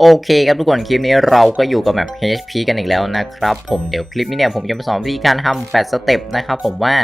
โอเคครับทุกคนคลิปนี้เราก็อยู่กับแบบ HP กันอีกแล้วนะครับผมเดี๋ยวคลิปนี้เนี่ยผมจะมาสอนวิธีการทำแฟลชสเต็ปนะครับผมว่า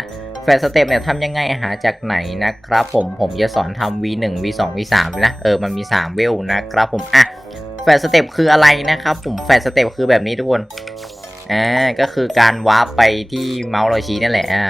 แฟลชสเต็ปเนี่ยทำยังไงหาจากไหนนะครับผมผมจะสอนทำ V1 V2 V3 นะเออมันมี 3 เวลนะครับผมอะแฟลชสเต็ปคืออะไรนะครับผมแฟลชสเต็ปคือแบบนี้ทุกคนอ่าก็คือการวาร์ปไปที่เมาส์เราชี้นั่นแหละอ่า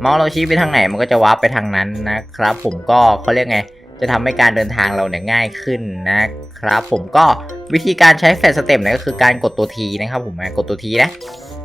เมาส์เราชี้ไปทางไหนมันก็จะวาร์ปไปทางนั้นนะครับผมก็เขาเรียกไง จะทำให้การเดินทางเราเนี่ยง่ายขึ้นนะครับ ผมก็วิธีการใช้แฟลชสเต็ปเนี่ยก็คือการกดตัวทีนะครับ ผมอะกดตัวทีนะ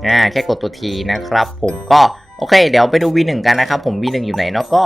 อ่าแค่กดตัวทีนะครับ ผมก็โอเค เดี๋ยวไปดู V1 กันนะครับผม V1 อยู่ไหนเนาะก็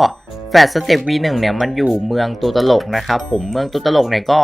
แฟลชสเต็ป V1 เนี่ยมันอยู่เมืองตัวตลกนะครับผมเมืองตัวตลกเนี่ยก็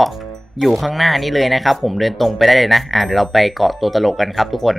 อยู่ข้างหน้านี้เลยนะครับผมเดินตรงไปได้เลยนะอ่าเดี๋ยวเราไปเกาะตัวตลกกันครับทุกคน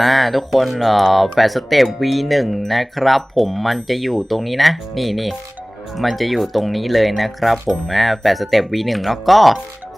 อ่าทุกคนเอ่อแฟลชสเต็ป V1 นะครับ ผมมันจะอยู่ตรงนี้นะ นี่นี่มันจะอยู่ตรงนี้เลยนะครับผมอ่าแฟลชสเต็ป V1 เนาะก็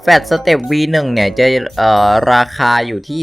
แฟลชสเต็ป V1 เนี่ยจะเอ่อราคาอยู่ที่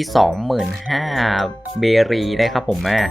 25,000เบรีนะครับผมอ่า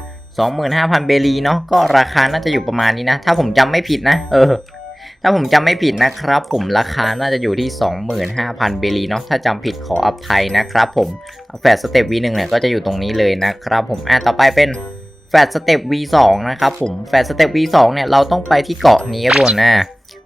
25,000 เบรีเนาะก็ราคาน่าจะอยู่ประมาณนี้นะ ถ้าผมจำไม่ผิดนะ เออ ถ้าผมจำไม่ผิดนะครับ ผมราคาน่าจะอยู่ที่ 25,000 เบรีเนาะถ้าจำผิดขออภัยนะครับผมแฟดสเต็ป V1 เนี่ยก็จะอยู่ตรงนี้เลยนะครับผมอะต่อไปเป็นแฟดสเต็ป V2 นะครับผมแฟดสเต็ป V2 เนี่ยเราต้องไปที่เกาะนี้ครับผมนะ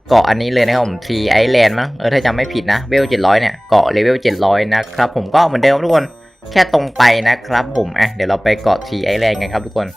เกาะอันนี้เลยนะครับผม Tree Island มั้งเออถ้าจำไม่ผิดนะเวล700 เนี่ยเกาะเลเวล700 นะครับผมก็เหมือนเดิมทุกคนแค่ตรงไปนะครับผมอะเดี๋ยวเราไปเกาะ Tree Island กันครับทุกคน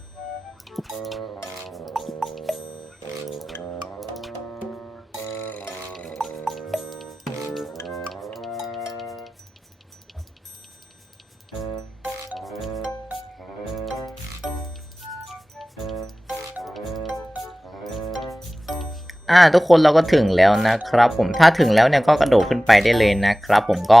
อ่าทุกคนเราก็ถึงแล้วนะครับ ผมถ้าถึงแล้วเนี่ยก็กระโดดขึ้นไปได้เลยนะครับ ผมก็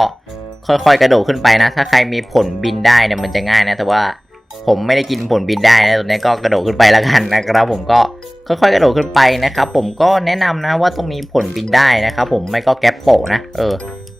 ค่อยๆกระโดดขึ้นไปนะ ถ้าใครมีผลบินได้เนี่ยมันจะง่ายนะ แต่ว่าผมไม่ได้กินผลบินได้นะตรงนี้ก็กระโดดขึ้นไปล้วกันนะครับ ผมก็ค่อยๆกระโดดขึ้นไปนะครับ ผมก็แนะนำนะว่าต้องมีผลบินได้นะครับผมไม่ก็แก๊ปโปนะเออ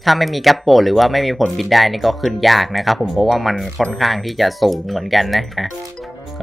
ถ้าไม่มีแก๊ปโปหรือว่าไม่มีผลบินได้นี่ก็ขึ้นยากนะครับผมเพราะว่ามันค่อนข้างที่จะสูงเหมือนกันนะอะ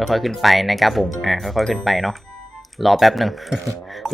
ค่อยๆขึ้นไปนะครับผมอะค่อยๆขึ้นไปเนาะ รอแป๊บหนึ่ง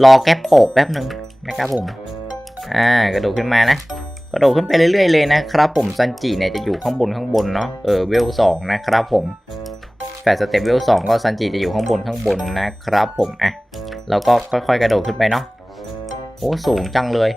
รอแก๊ปโปะแป๊บหนึ่งนะครับผม อ่ากระโดดขึ้นมานะ กระโดดขึ้นไปเรื่อยๆเลยนะครับผมซันจิเนี่ยจะอยู่ข้างบนข้างบนเนาะ เออเวลสองนะครับผมแฟดสเต็ปเวลสองก็ซันจิจะอยู่ข้างบนข้างบนนะครับผม อะ เราก็ค่อยๆกระโดดขึ้นไปเนาะ โอ้สูงจังเลย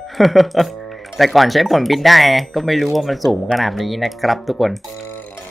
แต่ก่อนใช้ผลบินได้ไงก็ไม่รู้ว่ามันสูงขนาดนี้นะครับ ทุกคน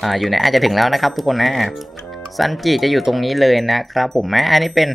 อ่าอยู่ไหนอาจจะถึงแล้วนะครับ ทุกคนนะซันจิจะอยู่ตรงนี้เลยนะครับผมนะอันนี้เป็น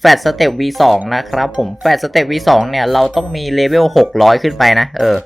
แฟดสเต็ป V2 นะครับผมแฟดสเต็ป V2 เนี่ยเราต้องมีเลเวล600 ขึ้นไปนะ เออ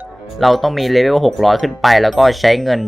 เราต้องมีเลเวล600 ขึ้นไป แล้วก็ใช้เงิน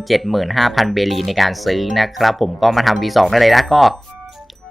75,000 เบรีในการซื้อนะครับผมก็มาทำ V2 ได้เลยนะก็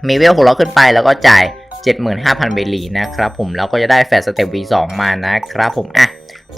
มีเลเวล600 ขึ้นไปแล้วก็จ่าย 75,000 เบรีนะครับผมแล้วก็จะได้แฟดสเต็ป V2 มานะครับผมอะ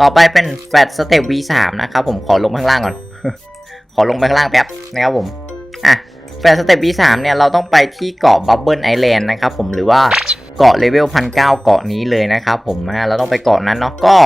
ต่อไปเป็นแฟดสเต็ป V3 นะครับผมขอลงข้างล่างก่อน ขอลงไปข้างล่างแป๊บนะครับผมอะแฟร์สเต็ป B3 เนี่ยเราต้องไปที่เกาะบับเบิลไอแลนด์นะครับผมหรือว่า เกาะเลเวลพันเเกาะนี้เลยนะครับผมนะเราต้องไปเกาะนั้นเนาะก็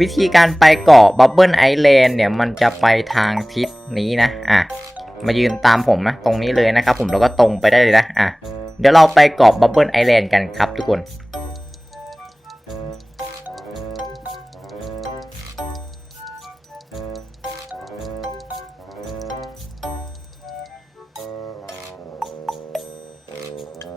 วิธีการไปเกาะบับเบิลไอแลนด์เนี่ยมันจะไปทางทิศนี้นะอะมายืนตามผมนะตรงนี้เลยนะครับผมแล้วก็ตรงไปได้เลยนะอะเดี๋ยวเราไปเกาะบับเบิลไอแลนด์กันครับทุกคน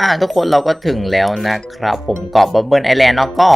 อ่าทุกคนเราก็ถึงแล้วนะครับ ผมเกาะบับเบิลไอแลนด์เนาะก็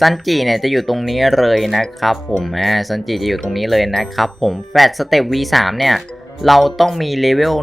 ซันจิเนี่ยจะอยู่ตรงนี้เลยนะครับ ผมอ่าซันจิจะอยู่ตรงนี้เลยนะครับ ผมแฟดสเต็ป V3 เนี่ยเราต้องมีเลเวล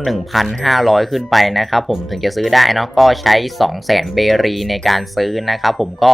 1,500 ขึ้นไปนะครับผมถึงจะซื้อได้เนาะก็ใช้ 200,000 เบรีในการซื้อนะครับผมก็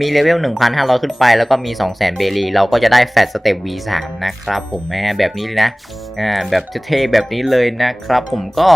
มีเลเวล 1,500 ขึ้นไป แล้วก็มี 200,000 เบรีเราก็จะได้แฟตสเต็ป V3 นะครับผมแม่แบบนี้เลยนะอ่าแบบเท่ๆแบบนี้เลยนะครับผมก็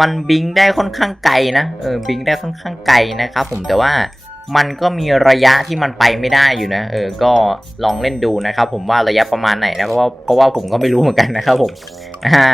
มันบิงได้ค่อนข้างไกลนะ เออบิงได้ค่อนข้างไกลนะครับผมแต่ว่ามันก็มีระยะที่มันไปไม่ได้อยู่นะ เออ ก็ลองเล่นดูนะครับผมว่าระยะประมาณไหนนะ เพราะว่าเพราะว่าผมก็ไม่รู้เหมือนกันนะครับผม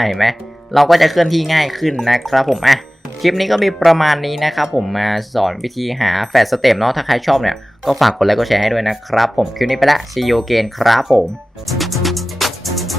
เห็นไหมเราก็จะเคลื่อนที่ง่ายขึ้นนะครับผมอะคลิปนี้ก็มีประมาณนี้นะครับผมมาสอนวิธีหาแฟดสเต็ปเนาะถ้าใครชอบเนี่ย ก็ฝากกดไลค์กดแชร์ให้ด้วยนะครับผมคลิปนี้ไปละ see you again ครับผม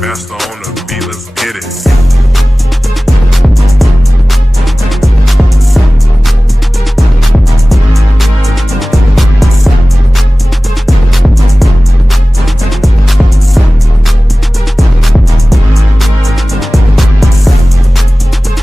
Master on the beat, let's get it.